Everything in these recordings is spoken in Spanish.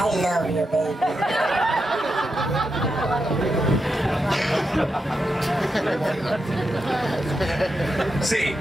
I love you, baby. Sí.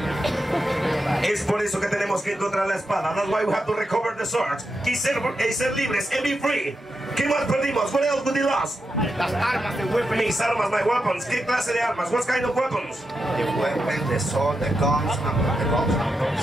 Es por eso que tenemos que encontrar la espada. That's why we have to recover the sword. Y ser, y ser libres and be free. ¿Qué más perdimos? What else we lost? Las armas de weapon. Mis armas, my weapons. ¿Qué clase de armas? What kind of weapons? The weapon, the sword, the guns, the bombs and guns.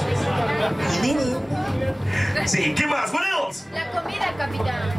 Sí. ¿Qué más? What else? La comida, capitán.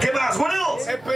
¿Qué más?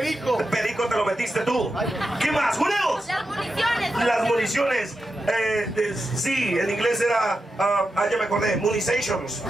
Perico. Perico te lo metiste tú. ¿Qué más? Else? Las municiones. Las municiones. Eh, eh, sí, en inglés era. ah, ah, ya me acordé. Munizations.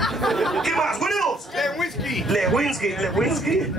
¿Qué más? The whiskey. Lewinsky. Lewinsky.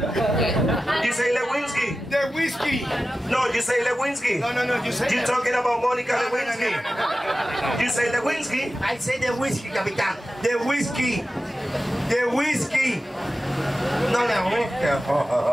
You say Lewinsky. The whiskey. No, you say Lewinsky. No, no, no, you say You that. talking about Monica No, no, no, Lewinsky. no, no, You say Lewinsky. I say the whiskey, capitán. The whiskey. The whiskey. No gusta. No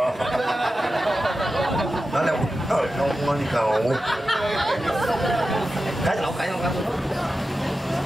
我你看我我赶紧捞赶紧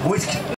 我一